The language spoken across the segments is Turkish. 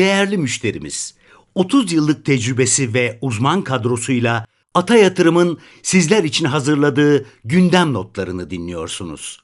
değerli müşterimiz. 30 yıllık tecrübesi ve uzman kadrosuyla Ata Yatırım'ın sizler için hazırladığı gündem notlarını dinliyorsunuz.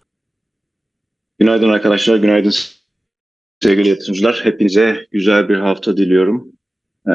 Günaydın arkadaşlar, günaydın sevgili yatırımcılar. Hepinize güzel bir hafta diliyorum. Ee,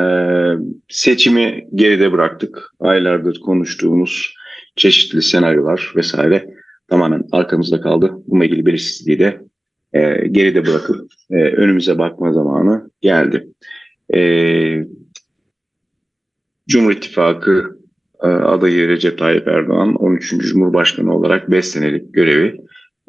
seçimi geride bıraktık. Aylardır konuştuğumuz çeşitli senaryolar vesaire tamamen arkamızda kaldı. Bununla ilgili belirsizliği de e, geride bırakıp e, önümüze bakma zamanı geldi. E, Cumhur İttifakı e, adayı Recep Tayyip Erdoğan 13. Cumhurbaşkanı olarak 5 senelik görevi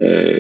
e,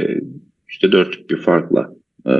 işte dörtlük bir farkla e,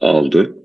aldı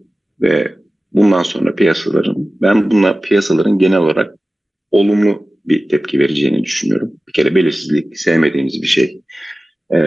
ve bundan sonra piyasaların ben buna piyasaların genel olarak olumlu bir tepki vereceğini düşünüyorum. Bir kere belirsizlik sevmediğimiz bir şey. E,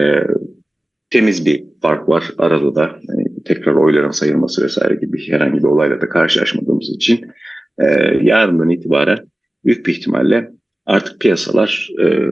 temiz bir fark var arada da yani tekrar oyların sayılması vesaire gibi herhangi bir olayla da karşılaşmadığımız için e, yarından itibaren büyük bir ihtimalle artık piyasalar e,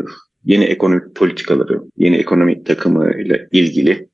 yeni ekonomik politikaları, yeni ekonomik takımı ile ilgili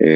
e,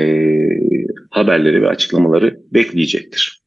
haberleri ve açıklamaları bekleyecektir.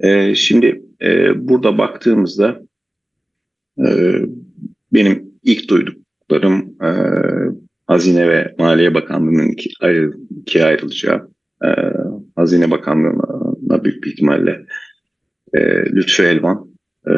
E, şimdi e, burada baktığımızda e, benim ilk duyduklarım e, Hazine ve Maliye Bakanlığı'nın ikiye ayrılacağı, e, Hazine Bakanlığı'na büyük bir ihtimalle e, Lütfü Elvan, e,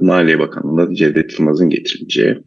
Maliye Bakanlığı'na Cevdet Yılmaz'ın getirileceği,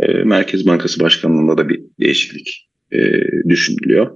e, Merkez Bankası Başkanlığı'nda da bir değişiklik e, düşünülüyor.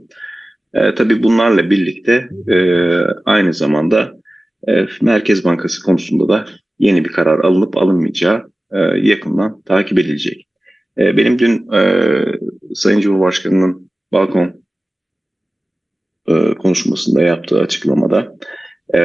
E, tabii bunlarla birlikte e, aynı zamanda e, Merkez Bankası konusunda da yeni bir karar alınıp alınmayacağı e, yakından takip edilecek. E, benim dün e, Sayın Cumhurbaşkanı'nın balkon e, konuşmasında yaptığı açıklamada e,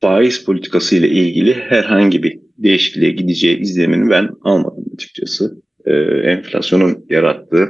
faiz politikası ile ilgili herhangi bir değişikliğe gideceği izlenimini ben almadım açıkçası. E, enflasyonun yarattığı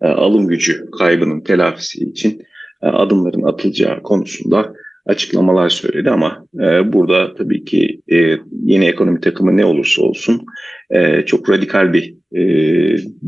e, alım gücü kaybının telafisi için e, adımların atılacağı konusunda açıklamalar söyledi ama e, burada tabii ki e, yeni ekonomi takımı ne olursa olsun e, çok radikal bir e,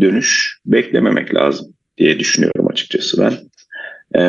dönüş beklememek lazım diye düşünüyorum açıkçası ben. E,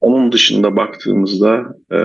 onun dışında baktığımızda e,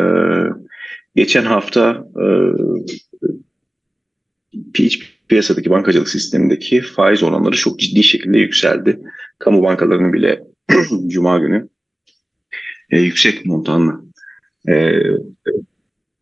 geçen hafta e, piyasadaki bankacılık sistemindeki faiz oranları çok ciddi şekilde yükseldi. Kamu bankalarının bile Cuma günü e, yüksek montanlı e,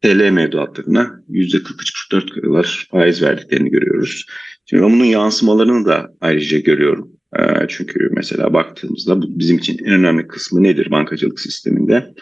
TL mevduatlarına %43-44 kadar faiz verdiklerini görüyoruz. Şimdi ben bunun yansımalarını da ayrıca görüyorum. E, çünkü mesela baktığımızda bu bizim için en önemli kısmı nedir bankacılık sisteminde?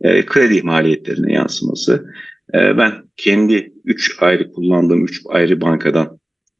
E, kredi maliyetlerine yansıması. E, ben kendi 3 ayrı kullandığım 3 ayrı bankadan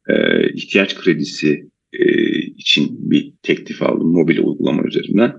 e, ihtiyaç kredisi e, için bir teklif aldım mobil uygulama üzerinden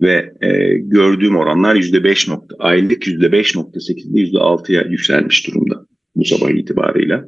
ve e, gördüğüm oranlar %5 nokta, aylık %5.8'de %6'ya yükselmiş durumda bu sabah itibarıyla.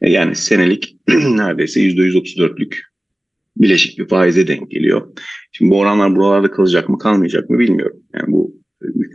E, yani senelik neredeyse %134'lük bileşik bir faize denk geliyor. Şimdi bu oranlar buralarda kalacak mı kalmayacak mı bilmiyorum. Yani bu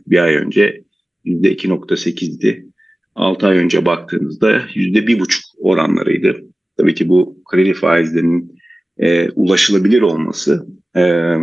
bir ay önce %2.8'di. 6 ay önce baktığınızda %1.5 oranlarıydı. Tabii ki bu kredi faizlerinin e, ulaşılabilir olması e,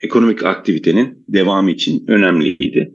ekonomik aktivitenin devamı için önemliydi.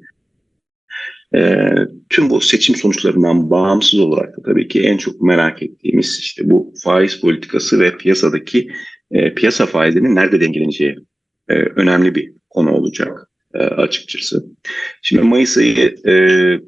E, tüm bu seçim sonuçlarından bağımsız olarak da tabii ki en çok merak ettiğimiz işte bu faiz politikası ve piyasadaki e, piyasa faizlerinin nerede dengeleneceği e, önemli bir konu olacak e, açıkçası. Şimdi Mayıs ayı e,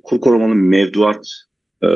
kur korumalı mevduat e,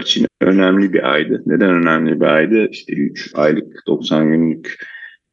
için önemli bir aydı. Neden önemli bir aydı? İşte 3 aylık 90 günlük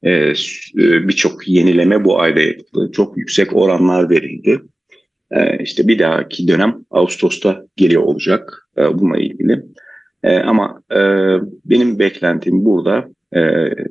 e, e, birçok yenileme bu ayda yapıldı. Çok yüksek oranlar verildi. E, işte bir dahaki dönem Ağustos'ta geliyor olacak e, bununla ilgili. E, ama e, benim beklentim burada e,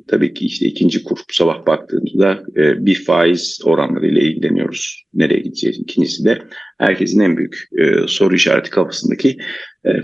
tabii ki işte ikinci kur sabah baktığımızda e, bir faiz oranları ile ilgileniyoruz. Nereye gideceğiz? İkincisi de herkesin en büyük soru işareti kafasındaki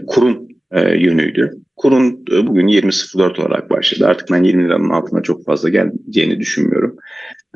kurun yönüydü. Kurun e, bugün 20.04 olarak başladı. Artık ben 20 liranın altına çok fazla geleceğini düşünmüyorum.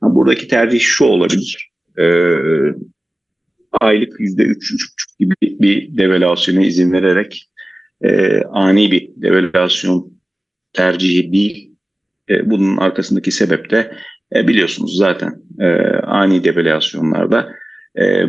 Yani buradaki tercih şu olabilir. E, aylık %3-3,5 gibi bir devalüasyona izin vererek e, ani bir devalüasyon tercihi değil. E, bunun arkasındaki sebep de E, biliyorsunuz zaten e, ani devalüasyonlarda e,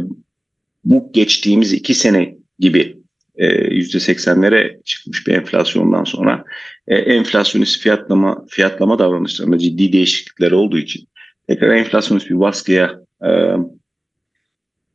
bu geçtiğimiz iki sene gibi %80'lere çıkmış bir enflasyondan sonra e, enflasyonist fiyatlama fiyatlama davranışlarında ciddi değişiklikler olduğu için tekrar enflasyonist bir baskıya e,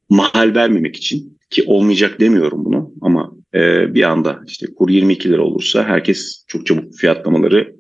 mahal vermemek için ki olmayacak demiyorum bunu ama e, bir anda işte kur 22 lira olursa herkes çok çabuk fiyatlamaları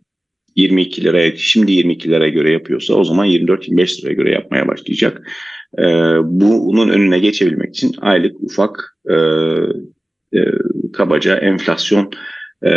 22 liraya şimdi 22 liraya göre yapıyorsa o zaman 24-25 liraya göre yapmaya başlayacak. E, bunun önüne geçebilmek için aylık ufak e, e, kabaca enflasyon e,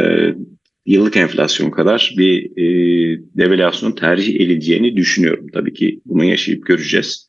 yıllık enflasyon kadar bir e, devalüasyon tercih edileceğini düşünüyorum. Tabii ki bunu yaşayıp göreceğiz.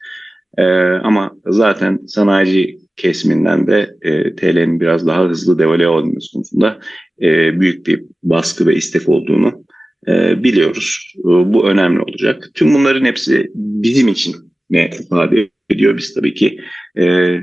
E, ama zaten sanayici kesiminden de e, TL'nin biraz daha hızlı devalüe olması konusunda e, büyük bir baskı ve istek olduğunu e, biliyoruz. E, bu önemli olacak. Tüm bunların hepsi bizim için ne ifade ediyor? Biz tabii ki e,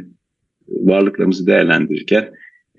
varlıklarımızı değerlendirirken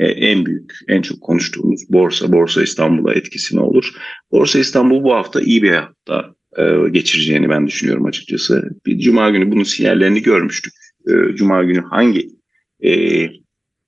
en büyük, en çok konuştuğumuz borsa, Borsa İstanbul'a etkisi ne olur? Borsa İstanbul bu hafta iyi bir hafta e, geçireceğini ben düşünüyorum açıkçası. Bir Cuma günü bunun sinyallerini görmüştük. E, Cuma günü hangi e,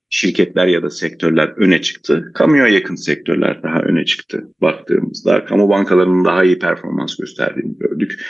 şirketler ya da sektörler öne çıktı? Kamuya yakın sektörler daha öne çıktı baktığımızda. Kamu bankalarının daha iyi performans gösterdiğini gördük.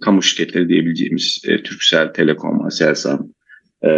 Kamu şirketleri diyebileceğimiz e, Türksel, Telekom, Aselsan, e,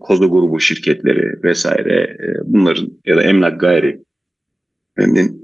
Kozo grubu şirketleri vesaire e, bunların ya da emlak gayri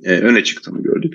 e, öne çıktığını gördük.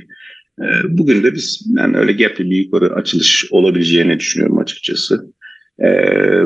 E, bugün de biz ben öyle gapli bir yukarı açılış olabileceğini düşünüyorum açıkçası. E,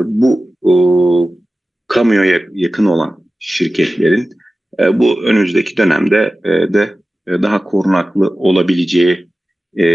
bu e, kamuya yakın olan şirketlerin e, bu önümüzdeki dönemde e, de e, daha korunaklı olabileceği e,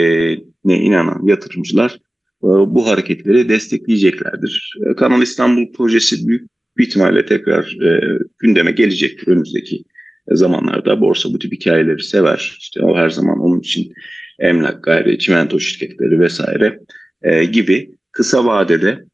ne inanan yatırımcılar e, bu hareketleri destekleyeceklerdir. E, Kanal İstanbul projesi büyük bir ihtimalle tekrar e, gündeme gelecektir önümüzdeki zamanlarda. Borsa bu tip hikayeleri sever. İşte o her zaman onun için emlak, gayri, çimento şirketleri vesaire e, gibi kısa vadede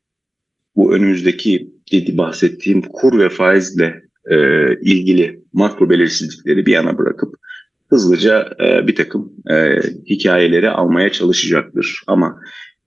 bu önümüzdeki dedi bahsettiğim kur ve faizle e, ilgili makro belirsizlikleri bir yana bırakıp hızlıca e, bir takım e, hikayeleri almaya çalışacaktır. Ama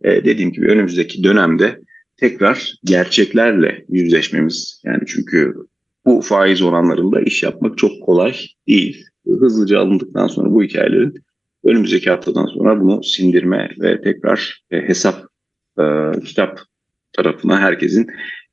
e, dediğim gibi önümüzdeki dönemde tekrar gerçeklerle yüzleşmemiz yani çünkü bu faiz oranlarında iş yapmak çok kolay değil. Hızlıca alındıktan sonra bu hikayelerin önümüzdeki haftadan sonra bunu sindirme ve tekrar e, hesap e, kitap tarafına herkesin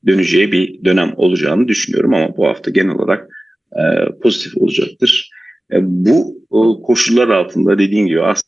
döneceği bir dönem olacağını düşünüyorum ama bu hafta genel olarak e, pozitif olacaktır. E, bu e, koşullar altında dediğim gibi aslında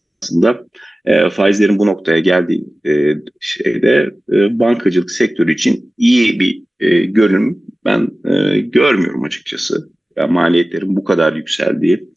e, faizlerin bu noktaya geldiği e, şeyde e, bankacılık sektörü için iyi bir e, görünüm ben e, görmüyorum açıkçası. Yani maliyetlerin bu kadar yükseldiği.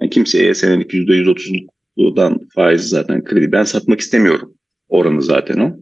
Yani kimseye senelik %130'dan faiz zaten kredi ben satmak istemiyorum oranı zaten o.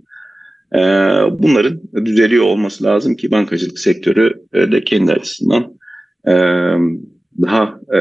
E, bunların düzeliyor olması lazım ki bankacılık sektörü e, de kendi açısından e, daha e,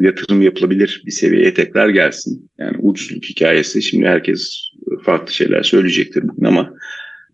yatırım yapılabilir bir seviyeye tekrar gelsin. Yani ucuzluk hikayesi şimdi herkes farklı şeyler söyleyecektir bugün ama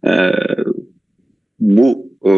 e, bu e,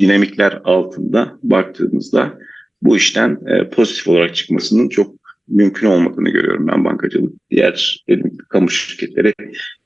dinamikler altında baktığımızda bu işten e, pozitif olarak çıkmasının çok mümkün olmadığını görüyorum ben bankacılık. Diğer dedim, kamu şirketleri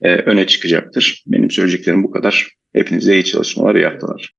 e, öne çıkacaktır. Benim söyleyeceklerim bu kadar. Hepinize iyi çalışmalar, iyi haftalar.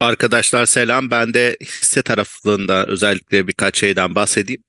Arkadaşlar selam. Ben de hisse tarafında özellikle birkaç şeyden bahsedeyim.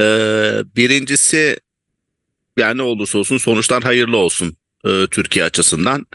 Ee, birincisi yani olursa olsun sonuçlar hayırlı olsun e, Türkiye açısından.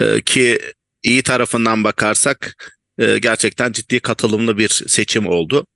E, ki iyi tarafından bakarsak e, gerçekten ciddi katılımlı bir seçim oldu.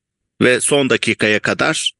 Ve son dakikaya kadar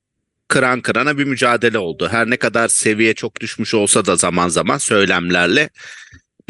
kıran kırana bir mücadele oldu. Her ne kadar seviye çok düşmüş olsa da zaman zaman söylemlerle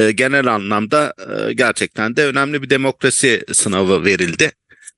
e, genel anlamda e, gerçekten de önemli bir demokrasi sınavı verildi.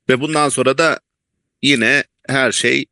Ve bundan sonra da yine her şey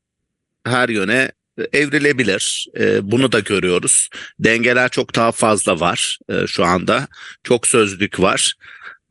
her yöne evrilebilir. E, bunu da görüyoruz. Dengeler çok daha fazla var e, şu anda. Çok sözlük var.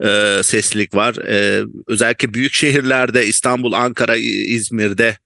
E, seslilik var. E, özellikle büyük şehirlerde İstanbul, Ankara, İzmir'de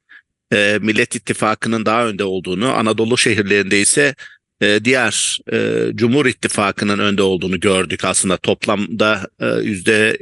e, Millet İttifakı'nın daha önde olduğunu, Anadolu şehirlerinde ise e, diğer e, Cumhur İttifakı'nın önde olduğunu gördük aslında toplamda e, yüzde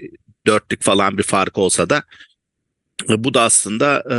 dörtlük falan bir fark olsa da e, bu da aslında e,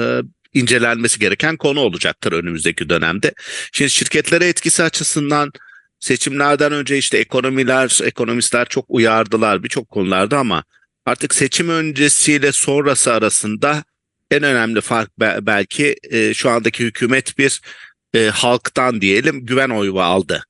incelenmesi gereken konu olacaktır önümüzdeki dönemde. Şimdi şirketlere etkisi açısından seçimlerden önce işte ekonomiler, ekonomistler çok uyardılar birçok konularda ama artık seçim öncesiyle sonrası arasında en önemli fark be- belki e, şu andaki hükümet bir e, halktan diyelim güven oyu aldı.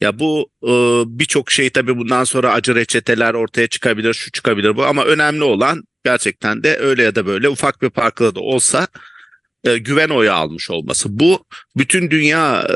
Ya bu e, birçok şey tabii bundan sonra acı reçeteler ortaya çıkabilir, şu çıkabilir bu ama önemli olan gerçekten de öyle ya da böyle ufak bir farklı da olsa e, güven oyu almış olması. Bu bütün dünya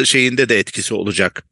e, şeyinde de etkisi olacak.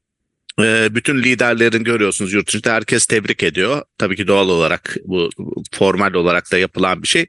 E, bütün liderlerin görüyorsunuz yurt dışında herkes tebrik ediyor. Tabii ki doğal olarak bu formal olarak da yapılan bir şey.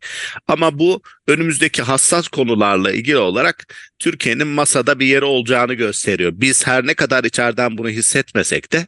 Ama bu önümüzdeki hassas konularla ilgili olarak Türkiye'nin masada bir yeri olacağını gösteriyor. Biz her ne kadar içeriden bunu hissetmesek de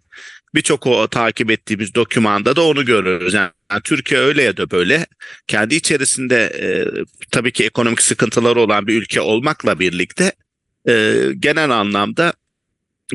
birçok o takip ettiğimiz dokümanda da onu görüyoruz. Yani, Türkiye öyle ya da böyle kendi içerisinde e, tabii ki ekonomik sıkıntıları olan bir ülke olmakla birlikte e, genel anlamda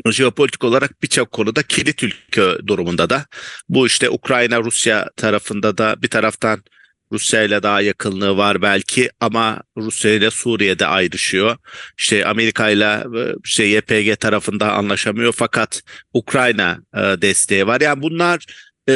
jeopolitik olarak birçok konuda kilit ülke durumunda da. Bu işte Ukrayna Rusya tarafında da bir taraftan Rusya ile daha yakınlığı var belki ama Rusya ile Suriye'de ayrışıyor. İşte Amerika ile işte YPG tarafında anlaşamıyor fakat Ukrayna e, desteği var. Yani bunlar e,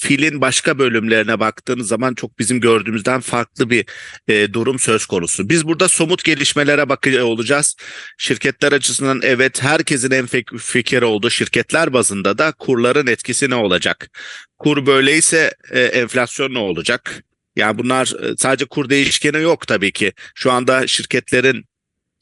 filin başka bölümlerine baktığınız zaman çok bizim gördüğümüzden farklı bir e, durum söz konusu. Biz burada somut gelişmelere bakıyor olacağız. Şirketler açısından evet herkesin en fik- fikir olduğu şirketler bazında da kurların etkisi ne olacak? Kur böyleyse e, enflasyon ne olacak? Yani bunlar e, sadece kur değişkeni yok tabii ki. Şu anda şirketlerin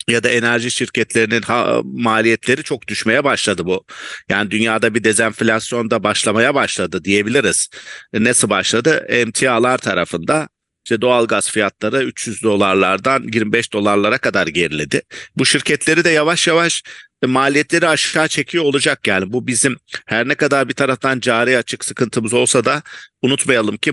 ya da enerji şirketlerinin ha- maliyetleri çok düşmeye başladı bu. Yani dünyada bir dezenflasyon da başlamaya başladı diyebiliriz. E, Nasıl başladı? Emtialar tarafında işte doğalgaz fiyatları 300 dolarlardan 25 dolarlara kadar geriledi. Bu şirketleri de yavaş yavaş maliyetleri aşağı çekiyor olacak yani. Bu bizim her ne kadar bir taraftan cari açık sıkıntımız olsa da unutmayalım ki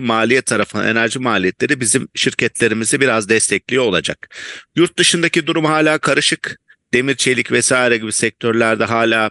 maliyet tarafından enerji maliyetleri bizim şirketlerimizi biraz destekliyor olacak. Yurt dışındaki durum hala karışık. Demir, çelik vesaire gibi sektörlerde hala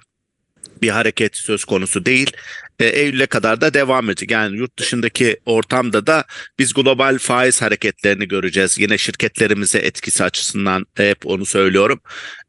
bir hareket söz konusu değil. E, Eylül'e kadar da devam edecek. Yani yurt dışındaki ortamda da biz global faiz hareketlerini göreceğiz. Yine şirketlerimize etkisi açısından hep onu söylüyorum.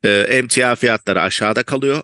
E, emtia fiyatları aşağıda kalıyor.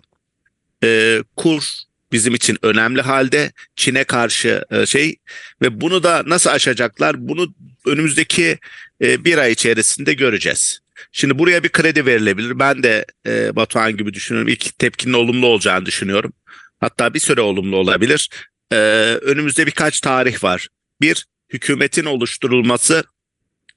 E, kur bizim için önemli halde. Çin'e karşı e, şey ve bunu da nasıl aşacaklar? Bunu önümüzdeki e, bir ay içerisinde göreceğiz. Şimdi buraya bir kredi verilebilir. Ben de e, Batuhan gibi düşünüyorum. İlk tepkinin olumlu olacağını düşünüyorum. Hatta bir süre olumlu olabilir. E, önümüzde birkaç tarih var. Bir, hükümetin oluşturulması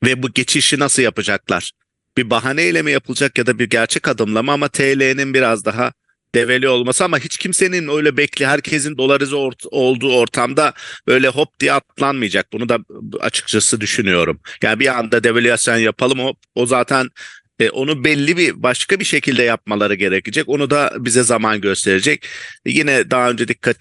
ve bu geçişi nasıl yapacaklar? Bir bahaneyle mi yapılacak ya da bir gerçek adımlama ama TL'nin biraz daha develi olması ama hiç kimsenin öyle bekli herkesin dolarize ort- olduğu ortamda böyle hop diye atlanmayacak. Bunu da açıkçası düşünüyorum. Yani bir anda devalüasyon yapalım o, o zaten e, onu belli bir başka bir şekilde yapmaları gerekecek. Onu da bize zaman gösterecek. Yine daha önce dikkat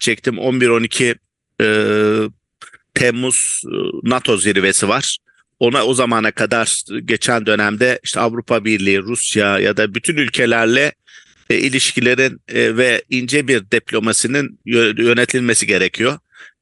çektim 11-12 e, Temmuz e, NATO zirvesi var. Ona o zamana kadar geçen dönemde işte Avrupa Birliği, Rusya ya da bütün ülkelerle e, ilişkilerin e, ve ince bir diplomasinin yö- yönetilmesi gerekiyor.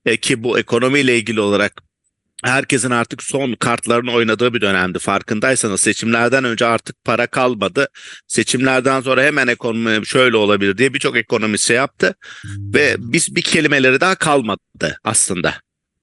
E, ki bu ekonomiyle ilgili olarak herkesin artık son kartlarını oynadığı bir dönemdi. Farkındaysanız seçimlerden önce artık para kalmadı. Seçimlerden sonra hemen ekonomi şöyle olabilir diye birçok ekonomist şey yaptı ve biz bir kelimeleri daha kalmadı aslında.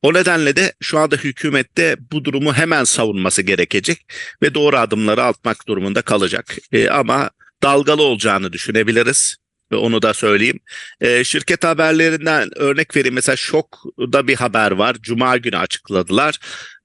O nedenle de şu anda hükümette bu durumu hemen savunması gerekecek ve doğru adımları atmak durumunda kalacak. E, ama dalgalı olacağını düşünebiliriz. Ve Onu da söyleyeyim. E, şirket haberlerinden örnek vereyim. Mesela şokda bir haber var. Cuma günü açıkladılar.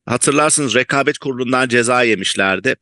Hatırlarsınız rekabet kurulundan ceza yemişlerdi.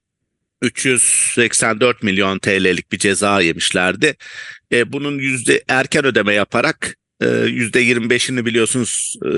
384 milyon TL'lik bir ceza yemişlerdi. E, bunun yüzde erken ödeme yaparak e, yüzde 25'ini biliyorsunuz e,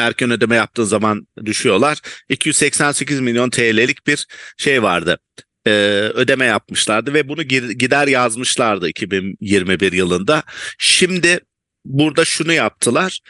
erken ödeme yaptığı zaman düşüyorlar. 288 milyon TL'lik bir şey vardı e, ödeme yapmışlardı ve bunu gider yazmışlardı 2021 yılında. Şimdi burada şunu yaptılar.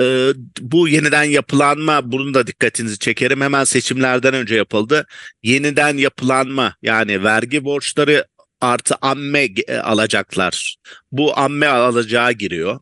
E, bu yeniden yapılanma bunun da dikkatinizi çekerim. Hemen seçimlerden önce yapıldı. Yeniden yapılanma yani vergi borçları artı amme alacaklar. Bu amme alacağı giriyor.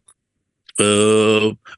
E,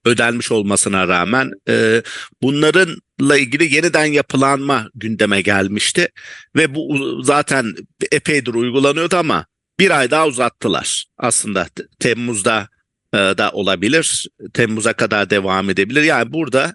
ödenmiş olmasına rağmen e, bunlarınla ilgili yeniden yapılanma gündeme gelmişti ve bu zaten epeydir uygulanıyordu ama bir ay daha uzattılar. Aslında Temmuz'da e, da olabilir. Temmuz'a kadar devam edebilir. Yani burada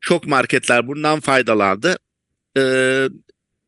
çok marketler bundan faydalandı. E,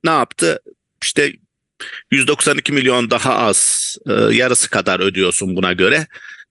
ne yaptı? İşte 192 milyon daha az, e, yarısı kadar ödüyorsun buna göre.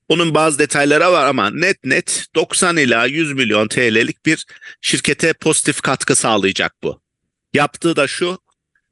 Onun bazı detayları var ama net net 90 ila 100 milyon TL'lik bir şirkete pozitif katkı sağlayacak bu. Yaptığı da şu,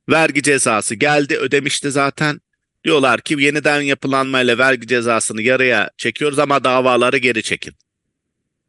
vergi cezası geldi ödemişti zaten. Diyorlar ki yeniden yapılanmayla vergi cezasını yarıya çekiyoruz ama davaları geri çekin.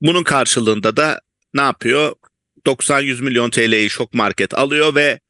Bunun karşılığında da ne yapıyor? 90-100 milyon TL'yi şok market alıyor ve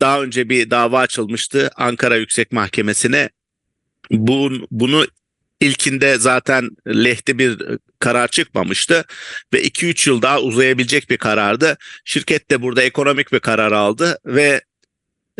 daha önce bir dava açılmıştı Ankara Yüksek Mahkemesi'ne. Bu, bunu ilkinde zaten lehte bir karar çıkmamıştı ve 2-3 yıl daha uzayabilecek bir karardı. Şirket de burada ekonomik bir karar aldı ve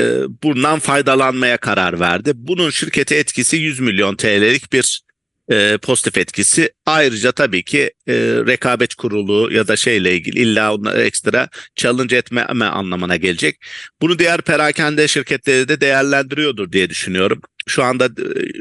e, bundan faydalanmaya karar verdi. Bunun şirkete etkisi 100 milyon TL'lik bir e, pozitif etkisi. Ayrıca tabii ki e, rekabet kurulu ya da şeyle ilgili illa ekstra challenge etme anlamına gelecek. Bunu diğer perakende şirketleri de değerlendiriyordur diye düşünüyorum. Şu anda e,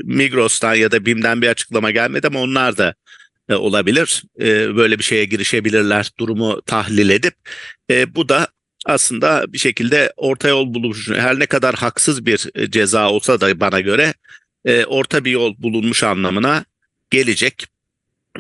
Migros'tan ya da BİM'den bir açıklama gelmedi ama onlar da e, olabilir. E, böyle bir şeye girişebilirler durumu tahlil edip. Bu da aslında bir şekilde orta yol bulmuş. Her ne kadar haksız bir ceza olsa da bana göre orta bir yol bulunmuş anlamına gelecek.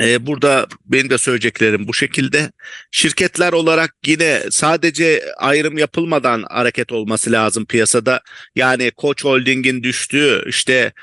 E, burada benim de söyleyeceklerim bu şekilde. Şirketler olarak yine sadece ayrım yapılmadan hareket olması lazım piyasada. Yani Koç Holding'in düştüğü işte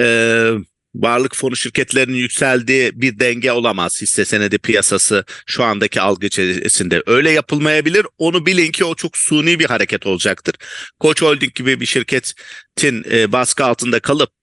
e, varlık fonu şirketlerinin yükseldiği bir denge olamaz hisse senedi piyasası şu andaki algı içerisinde. Öyle yapılmayabilir. Onu bilin ki o çok suni bir hareket olacaktır. Koç Holding gibi bir şirketin e, baskı altında kalıp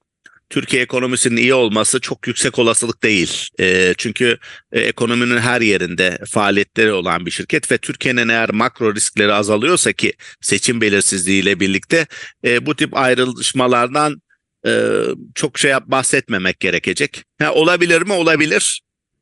Türkiye ekonomisinin iyi olması çok yüksek olasılık değil. E, çünkü e, ekonominin her yerinde faaliyetleri olan bir şirket ve Türkiye'nin eğer makro riskleri azalıyorsa ki seçim belirsizliğiyle birlikte e, bu tip ayrışmalardan e, çok şey bahsetmemek gerekecek. Ha, olabilir mi? Olabilir.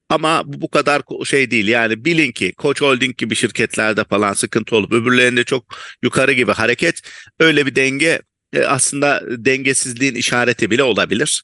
Ama bu, kadar şey değil. Yani bilin ki Koç Holding gibi şirketlerde falan sıkıntı olup öbürlerinde çok yukarı gibi hareket öyle bir denge aslında dengesizliğin işareti bile olabilir.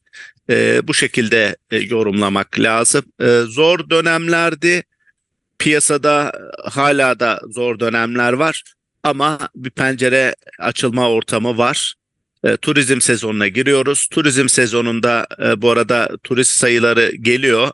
E, bu şekilde e, yorumlamak lazım. E, zor dönemlerdi. Piyasada hala da zor dönemler var ama bir pencere açılma ortamı var. E, turizm sezonuna giriyoruz. Turizm sezonunda e, bu arada turist sayıları geliyor.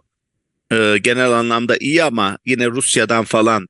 E, genel anlamda iyi ama yine Rusya'dan falan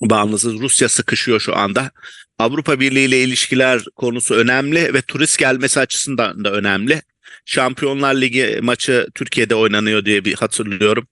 bağımsız. Rusya sıkışıyor şu anda. Avrupa Birliği ile ilişkiler konusu önemli ve turist gelmesi açısından da önemli. Şampiyonlar Ligi maçı Türkiye'de oynanıyor diye bir hatırlıyorum.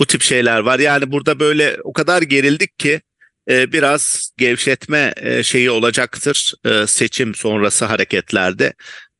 Bu tip şeyler var. Yani burada böyle o kadar gerildik ki e, biraz gevşetme e, şeyi olacaktır e, seçim sonrası hareketlerde.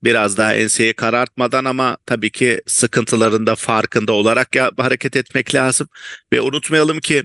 Biraz daha enseyi karartmadan ama tabii ki sıkıntılarında farkında olarak ya, hareket etmek lazım. Ve unutmayalım ki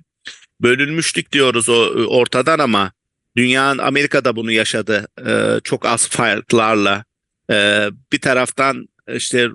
bölünmüşlük diyoruz o ortadan ama dünyanın Amerika'da bunu yaşadı e, çok az farklarla. E, bir taraftan işte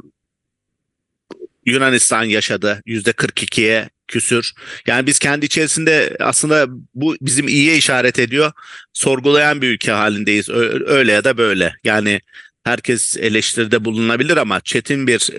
Yunanistan yaşadı yüzde 42'ye küsür. Yani biz kendi içerisinde aslında bu bizim iyiye işaret ediyor. Sorgulayan bir ülke halindeyiz. Öyle ya da böyle. Yani herkes eleştiride bulunabilir ama çetin bir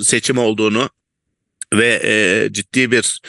seçim olduğunu ve ciddi bir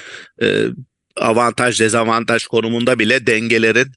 avantaj dezavantaj konumunda bile dengelerin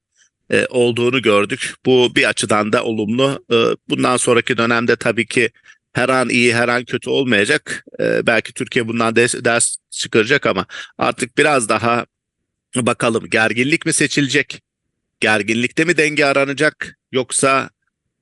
olduğunu gördük. Bu bir açıdan da olumlu. Bundan sonraki dönemde tabii ki her an iyi her an kötü olmayacak. Ee, belki Türkiye bundan ders, ders çıkaracak ama artık biraz daha bakalım gerginlik mi seçilecek? Gerginlikte mi denge aranacak? Yoksa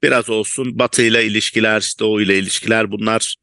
biraz olsun Batı ile ilişkiler, Doğu ile ilişkiler bunlar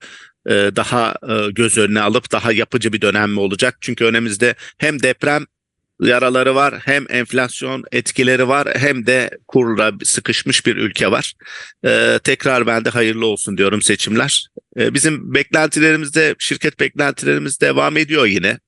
e, daha e, göz önüne alıp daha yapıcı bir dönem mi olacak? Çünkü önümüzde hem deprem yaraları var hem enflasyon etkileri var hem de kurla sıkışmış bir ülke var. Ee, tekrar ben de hayırlı olsun diyorum seçimler. Ee, bizim beklentilerimizde şirket beklentilerimiz devam ediyor yine.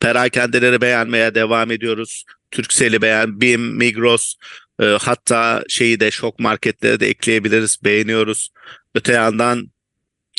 Perakendeleri beğenmeye devam ediyoruz. Türksel'i beğen, BİM, Migros e, hatta şeyi de şok marketleri de ekleyebiliriz beğeniyoruz. Öte yandan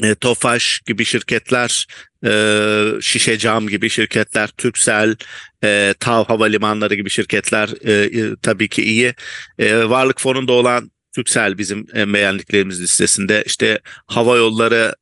e, Tofaş gibi şirketler, e, Şişe Cam gibi şirketler, Türksel, e, TAV Havalimanları gibi şirketler e, e, tabii ki iyi. E, Varlık Fonu'nda olan Türksel bizim e, beğendiklerimiz listesinde. İşte hava yolları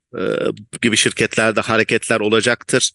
gibi şirketlerde hareketler olacaktır.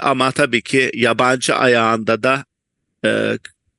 Ama tabii ki yabancı ayağında da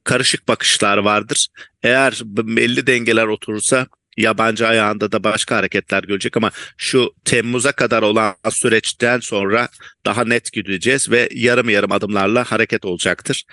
karışık bakışlar vardır. Eğer belli dengeler oturursa yabancı ayağında da başka hareketler görecek ama şu Temmuz'a kadar olan süreçten sonra daha net gideceğiz ve yarım yarım adımlarla hareket olacaktır.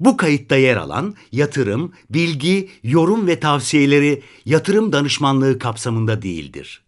Bu kayıtta yer alan yatırım, bilgi, yorum ve tavsiyeleri yatırım danışmanlığı kapsamında değildir.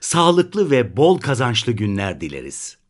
Sağlıklı ve bol kazançlı günler dileriz.